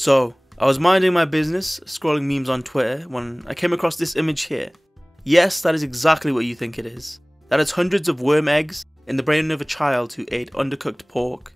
So, I was minding my business, scrolling memes on Twitter, when I came across this image here. Yes, that is exactly what you think it is. That is hundreds of worm eggs in the brain of a child who ate undercooked pork.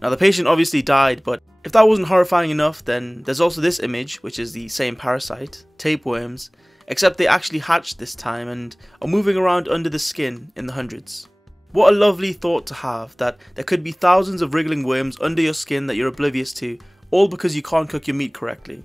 Now the patient obviously died, but if that wasn't horrifying enough, then there's also this image, which is the same parasite, tapeworms, except they actually hatched this time and are moving around under the skin in the hundreds. What a lovely thought to have, that there could be thousands of wriggling worms under your skin that you're oblivious to, all because you can't cook your meat correctly.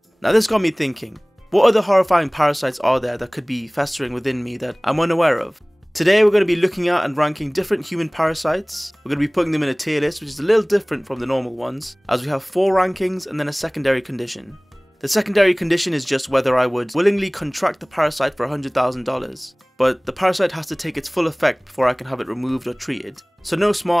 Now this got me thinking, what other horrifying parasites are there that could be festering within me that I'm unaware of? Today we're going to be looking at and ranking different human parasites. We're going to be putting them in a tier list which is a little different from the normal ones, as we have 4 rankings and then a secondary condition. The secondary condition is just whether I would willingly contract the parasite for $100,000, but the parasite has to take its full effect before I can have it removed or treated. So no small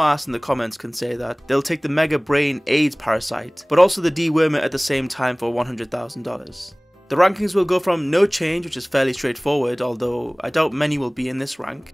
ass in the comments can say that they'll take the Mega Brain AIDS parasite, but also the dewormer at the same time for $100,000. The rankings will go from no change, which is fairly straightforward, although I doubt many will be in this rank.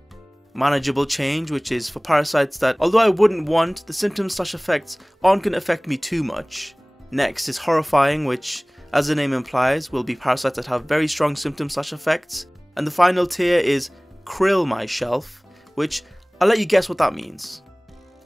Manageable change, which is for parasites that, although I wouldn't want, the symptoms slash effects aren't going to affect me too much. Next is horrifying, which, as the name implies, will be parasites that have very strong symptoms slash effects. And the final tier is krill my shelf, which I'll let you guess what that means.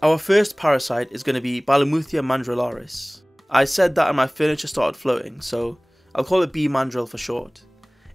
Our first parasite is going to be Balamuthia mandrillaris. I said that and my furniture started floating, so I'll call it B. mandrill for short.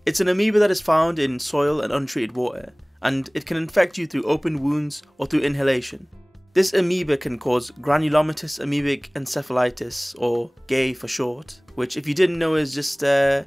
It's an amoeba that is found in soil and untreated water, and it can infect you through open wounds or through inhalation. This amoeba can cause granulomatous amoebic encephalitis, or GAE for short, which if you didn't know is just, uh,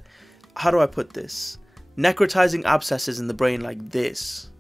how do I put this? Necrotizing abscesses in the brain like this.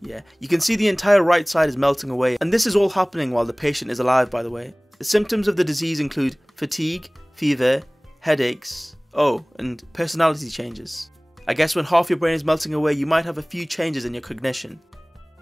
Yeah, you can see the entire right side is melting away, and this is all happening while the patient is alive by the way. The symptoms of the disease include fatigue, fever, headaches, Oh, and personality changes. I guess when half your brain is melting away, you might have a few changes in your cognition.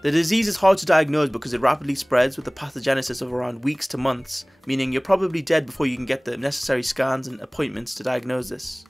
The disease is hard to diagnose because it rapidly spreads with a pathogenesis of around weeks to months, meaning you're probably dead before you can get the necessary scans and appointments to diagnose this.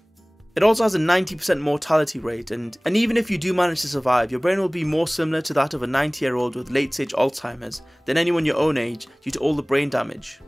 It also has a 90% mortality rate, and, and even if you do manage to survive, your brain will be more similar to that of a 90 year old with late stage Alzheimer's than anyone your own age due to all the brain damage.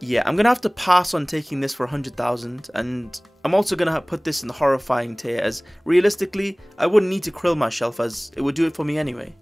Yeah, I'm gonna have to pass on taking this for 100,000 and I'm also gonna put this in the horrifying tier as realistically I wouldn't need to krill myself as it would do it for me anyway.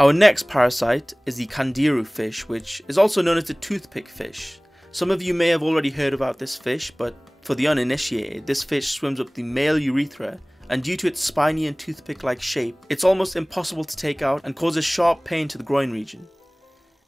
Our next parasite is the Candiru fish which is also known as the toothpick fish. Some of you may have already heard about this fish but for the uninitiated this fish swims up the male urethra and due to its spiny and toothpick like shape it's almost impossible to take out and causes sharp pain to the groin region.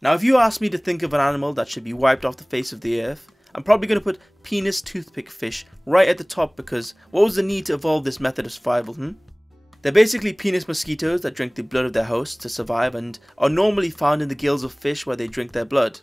Now if you ask me to think of an animal that should be wiped off the face of the earth, I'm probably going to put penis toothpick fish right at the top because what was the need to evolve this method of survival, hmm? They're basically penis mosquitoes that drink the blood of their hosts to survive and are normally found in the gills of fish where they drink their blood.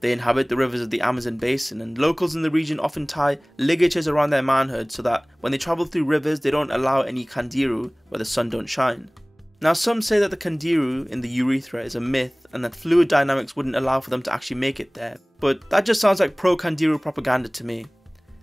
They inhabit the rivers of the Amazon basin and locals in the region often tie ligatures around their manhood so that when they travel through rivers they don't allow any candiru where the sun don't shine. Now some say that the candiru in the urethra is a myth and that fluid dynamics wouldn't allow for them to actually make it there, but that just sounds like pro-candiru propaganda to me.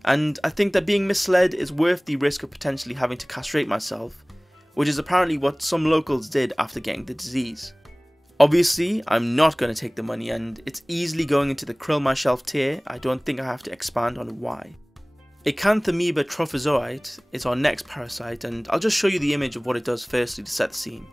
And I think that being misled is worth the risk of potentially having to castrate myself, which is apparently what some locals did after getting the disease. Obviously, I'm not going to take the money and it's easily going into the krill my shelf tier, I don't think I have to expand on why. Acanthamoeba trophozoite is our next parasite and I'll just show you the image of what it does firstly to set the scene.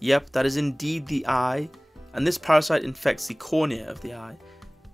Yep, that is indeed the eye, and this parasite infects the cornea of the eye.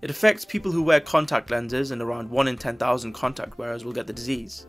It affects people who wear contact lenses and around 1 in 10,000 contact wearers will get the disease.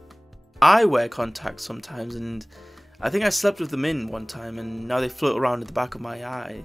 I wear contacts sometimes and I think I slept with them in one time and now they float around at the back of my eye.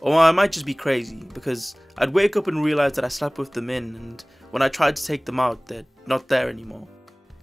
Or I might just be crazy because I'd wake up and realise that I slept with them in and when I tried to take them out they're not there anymore.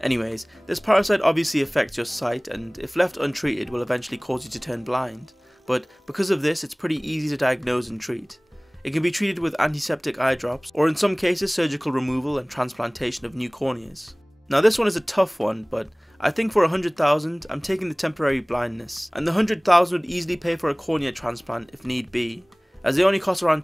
Anyways, this parasite obviously affects your sight and if left untreated will eventually cause you to turn blind, but because of this it's pretty easy to diagnose and treat. It can be treated with antiseptic eye drops or in some cases surgical removal and transplantation of new corneas. Now this one is a tough one but I think for 100,000 I'm taking the temporary blindness and the 100,000 would easily pay for a cornea transplant if need be as they only cost around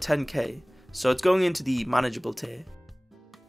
10k so it's going into the manageable tier.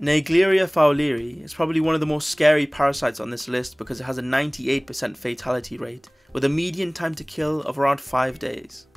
Naegleria fowleri is probably one of the most scary parasites on this list because it has a 98% fatality rate, with a median time to kill of around 5 days.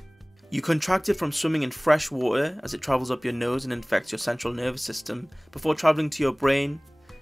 You contract it from swimming in fresh water as it travels up your nose and infects your central nervous system before travelling to your brain,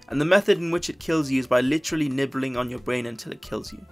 and the method in which it kills you is by literally nibbling on your brain until it kills you.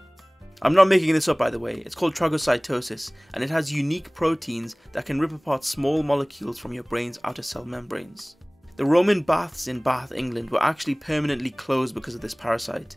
I'm not making this up by the way, it's called trogocytosis, and it has unique proteins that can rip apart small molecules from your brain's outer cell membranes. The Roman baths in Bath, England were actually permanently closed because of this parasite,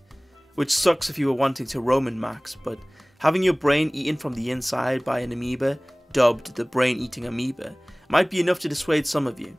which sucks if you were wanting to Roman max, but having your brain eaten from the inside by an amoeba, dubbed the brain eating amoeba, might be enough to dissuade some of you.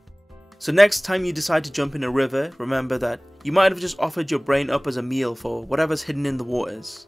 So next time you decide to jump in a river, remember that you might have just offered your brain up as a meal for whatever's hidden in the waters.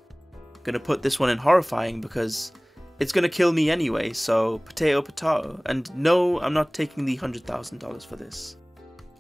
Gonna put this one in horrifying because it's gonna kill me anyway, so potato potato, and no, I'm not taking the $100,000 for this.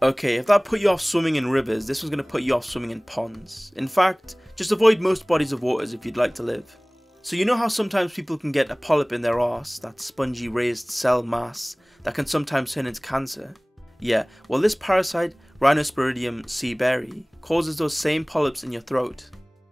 Okay, if that put you off swimming in rivers, this one's going to put you off swimming in ponds. In fact, just avoid most bodies of waters if you'd like to live. So you know how sometimes people can get a polyp in their arse, that spongy raised cell mass that can sometimes turn into cancer? Yeah, well this parasite, Rhinosporidium seeberi, causes those same polyps in your throat.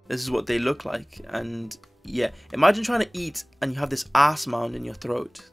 This is what they look like, and yeah, imagine trying to eat and you have this ass mound in your throat.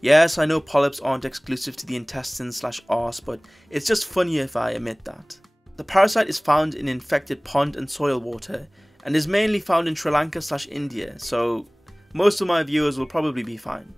Yes, I know polyps aren't exclusive to the intestines slash arse, but it's just funny if I admit that. The parasite is found in infected pond and soil water, and is mainly found in Sri Lanka slash India, so most of my viewers will probably be fine.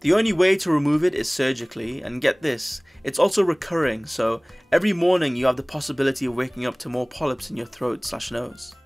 The only way to remove it is surgically, and get this, it's also recurring, so every morning you have the possibility of waking up to more polyps in your throat slash nose.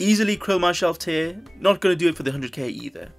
Easily krill my shelf tier, not gonna do it for the 100k either.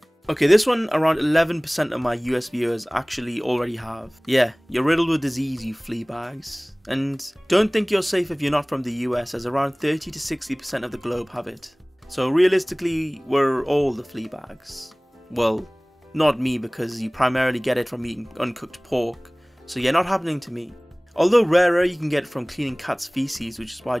Okay, this one around 11% of my US viewers actually already have. Yeah, you're riddled with disease, you flea bags. And don't think you're safe if you're not from the US, as around 30 to 60% of the globe have it. So realistically, we're all the flea bags. Well, not me because you primarily get it from eating uncooked pork, so yeah, not happening to me. Although rarer, you can get it from cleaning cat's feces, which is why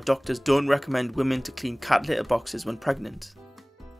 doctors don't recommend women to clean cat litter boxes when pregnant.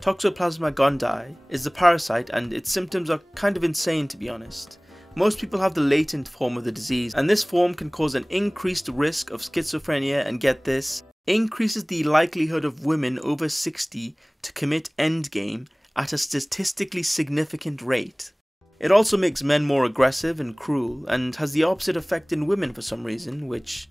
Toxoplasma gondii is the parasite and its symptoms are kind of insane to be honest. Most people have the latent form of the disease and this form can cause an increased risk of schizophrenia and get this, increases the likelihood of women over 60 to commit endgame at a statistically significant rate. It also makes men more aggressive and cruel and has the opposite effect in women for some reason, which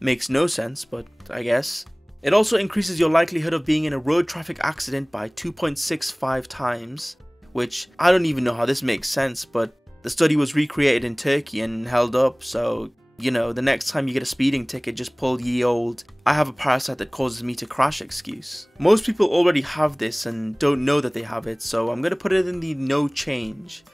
makes no sense, but I guess. It also increases your likelihood of being in a road traffic accident by 2.65 times, which I don't even know how this makes sense, but the study was recreated in Turkey and held up, so you know, the next time you get a speeding ticket, just pull ye old, I have a parasite that causes me to crash excuse. Most people already have this and don't know that they have it, so I'm to put it in the no change.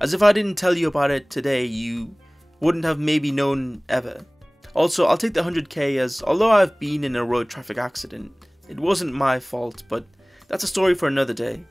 As if I didn't tell you about it today, you wouldn't have maybe known ever. Also, I'll take the 100k as although I've been in a road traffic accident, it wasn't my fault, but that's a story for another day.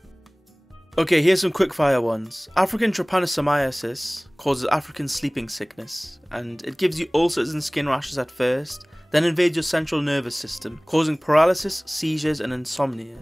Okay, here's some quickfire ones. African trypanosomiasis causes African sleeping sickness, and it gives you ulcers and skin rashes at first, then invades your central nervous system, causing paralysis, seizures, and insomnia.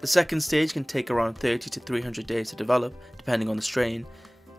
The second stage can take around 30 to 300 days to develop, depending on the strain,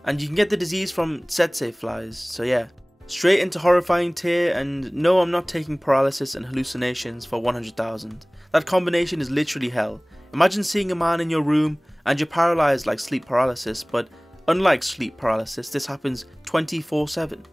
and you can get the disease from tsetse flies, so yeah, Straight into horrifying tier, and no, I'm not taking paralysis and hallucinations for 100,000. That combination is literally hell. Imagine seeing a man in your room and you're paralyzed like sleep paralysis, but unlike sleep paralysis, this happens 24 7.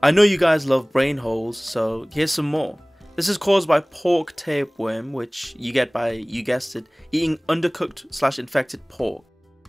I know you guys love brain holes, so here's some more. This is caused by pork tapeworm, which you get by, you guessed it, eating undercooked slash infected pork.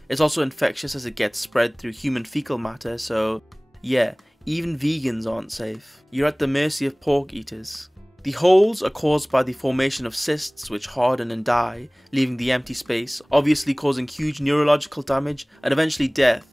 It's also infectious as it gets spread through human fecal matter, so yeah, even vegans aren't safe. You're at the mercy of pork eaters. The holes are caused by the formation of cysts which harden and die, leaving the empty space, obviously causing huge neurological damage and eventually death.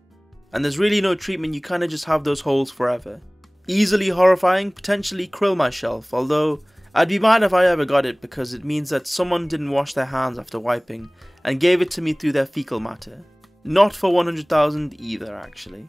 And there's really no treatment, you kinda just have those holes forever. Easily horrifying, potentially krill myself, although I'd be mad if I ever got it because it means that someone didn't wash their hands after wiping and gave it to me through their fecal matter. Not for 100,000 either actually.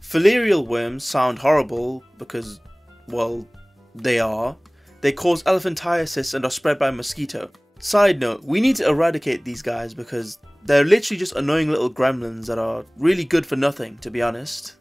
Filarial worms sound horrible because, well, they are. They cause elephantiasis and are spread by mosquito. Side note, we need to eradicate these guys because they're literally just annoying little gremlins that are really good for nothing, to be honest.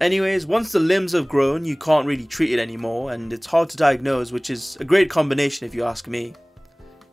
Anyways, once the limbs have grown, you can't really treat it anymore, and it's hard to diagnose, which is a great combination if you ask me.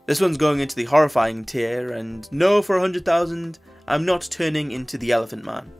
This one's going into the horrifying tier, and no, for 100,000, I'm not turning into the Elephant Man.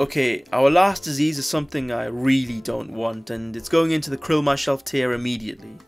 Okay, our last disease is something I really don't want, and it's going into the krill my shelf tier immediately.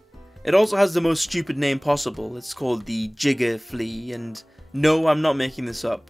It also has the most stupid name possible. It's called the Jigger Flea, and no, I'm not making this up.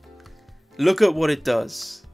Look at what it does.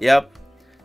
Yep,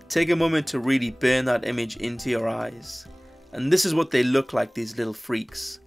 take a moment to really burn that image into your eyes. And this is what they look like, these little freaks.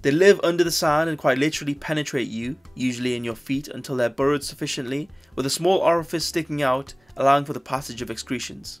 They live under the sand and quite literally penetrate you, usually in your feet, until they're burrowed sufficiently, with a small orifice sticking out, allowing for the passage of excretions.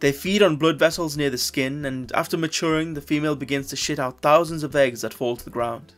They feed on blood vessels near the skin, and after maturing, the female begins to shit out thousands of eggs that fall to the ground.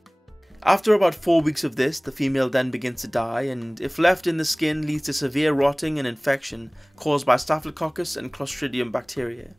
After about 4 weeks of this, the female then begins to die, and if left in the skin, leads to severe rotting and infection caused by Staphylococcus and Clostridium bacteria.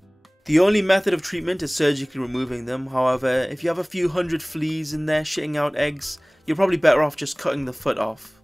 The only method of treatment is surgically removing them, however, if you have a few hundred fleas in there shitting out eggs, you're probably better off just cutting the foot off.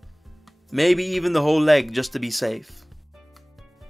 Maybe even the whole leg just to be safe.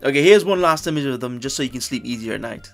Okay, here's one last image of them just so you can sleep easier at night.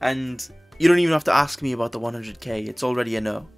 And you don't even have to ask me about the 100k, it's already a no.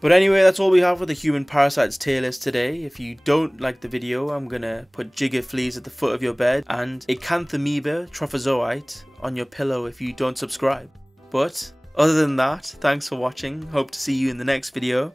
But anyway, that's all we have for the human parasites tier list today. If you don't like the video, I'm gonna put jigger fleas at the foot of your bed and Acanthamoeba trophozoite on your pillow if you don't subscribe. But other than that, thanks for watching, hope to see you in the next video,